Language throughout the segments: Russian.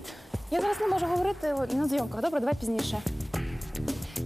привіт. Я зараз не можу говорити на зйомках. Добре, давай пізніше.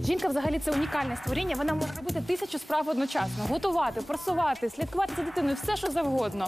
Жінка взагалі це унікальне створіння. Вона може робити тисячу справ одночасно: готувати, просувати, слідкувати за дитиною, все що завгодно.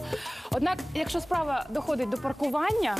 Однак, якщо справа доходить до паркування,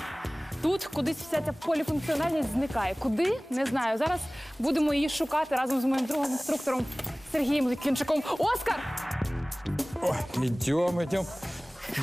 тут кудись вся ця поліфункціональність зникає. Куди? Не знаю. Зараз будемо її шукати разом з моїм другом інструктором Сергієм Лікінчиком. Оскар! Ой, идем, идем.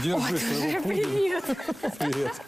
Держи своего пуделя. Привіт!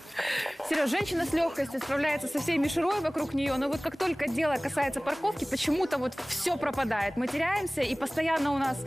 Сереж, женщина с легкостью справляется со всей мишурой вокруг нее, но вот как только дело касается парковки, почему-то вот все пропадает. Мы теряемся, и постоянно у нас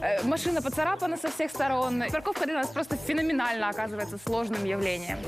э, машина поцарапана со всех сторон. Парковка для нас просто феноменально оказывается сложным явлением.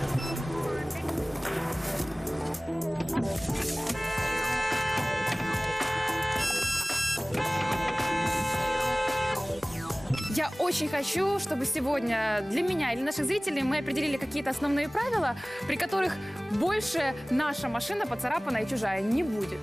Очень хочу, чтобы сегодня для меня или наших зрителей мы определили какие-то основные правила, при которых больше наша машина поцарапана и чужая не будет.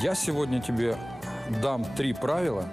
Я сегодня тебе дам три правила,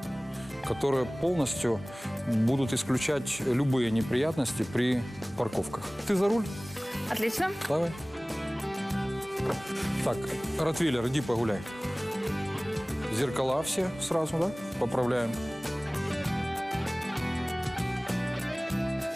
которые полностью будут исключать любые неприятности при парковках. Ты за руль? Отлично. Давай. Так, Ротвейлер, иди погуляй. Зеркала все сразу, да? Поправляем.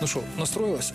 Ну что, настроилась?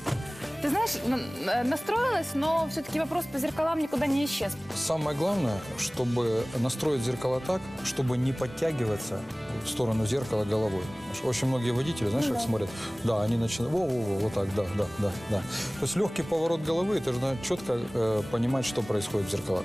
Ты знаешь, э, настроилась, но все-таки вопрос по зеркалам никуда не исчез. Самое главное, чтобы настроить зеркала так, чтобы не подтягиваться в сторону зеркала головой. Очень многие водители, знаешь, как смотрят, да, они начинают, во-во-во, вот так, да, да, да, да. То есть легкий поворот головы, ты же надо четко э, понимать, что происходит в зеркалах.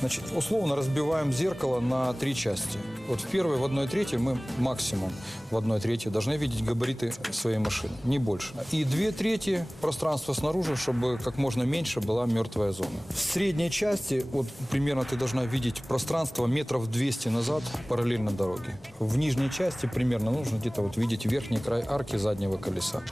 Значит, условно разбиваем зеркало на три части. Вот в первой, в одной трети мы максимум в одной трети должны видеть габариты своей машины, не больше. И две трети пространства снаружи, чтобы как можно меньше была мертвая зона. В средней части, вот примерно ты должна видеть пространство метров 200 назад параллельно дороге. В нижней части примерно нужно где-то вот видеть верхний край арки заднего колеса.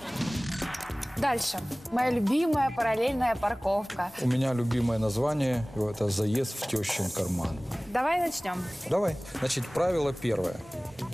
Дальше. Моя любимая параллельная парковка. У меня любимое название – это «Заезд в тещин карман». Давай начнем. Давай. Значит, правило первое.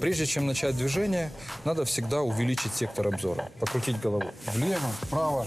Прежде чем начать движение, надо всегда увеличить сектор обзора. Покрутить головой. Влево, вправо.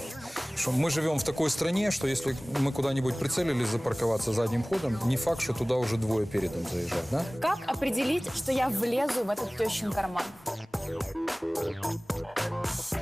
Что мы живем в такой стране, что если мы куда-нибудь прицелились запарковаться задним ходом, не факт, что туда уже двое передом заезжать, да? Как определить, что я влезу в этот тещин карман?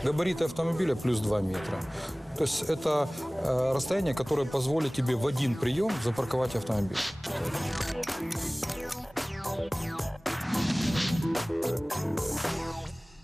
Габариты автомобиля плюс 2 метра. То есть это э, расстояние, которое позволит тебе в один прием запарковать автомобиль.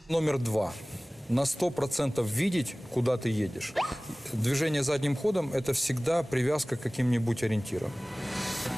Номер два. На 100% видеть, куда ты едешь. Движение задним ходом – это всегда привязка к каким-нибудь ориентирам.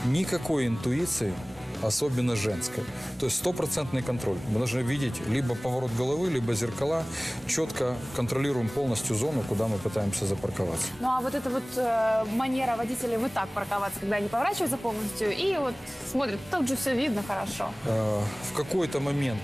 Никакой интуиции, особенно женской. То есть стопроцентный контроль. Мы должны видеть либо поворот головы, либо зеркала. Четко контролируем полностью зону, куда мы пытаемся запарковаться. Ну а вот эта вот э, манера водителей вот так парковаться, когда они поворачиваются полностью и вот смотрят, тут же все видно хорошо. Э, в какой-то момент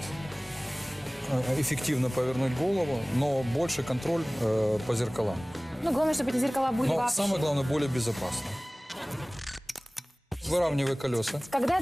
э, эффективно повернуть голову, но больше контроль э, по зеркалам. Ну, главное, чтобы эти зеркала были Но вообще. самое главное, более безопасно. Выравнивай колеса. Когда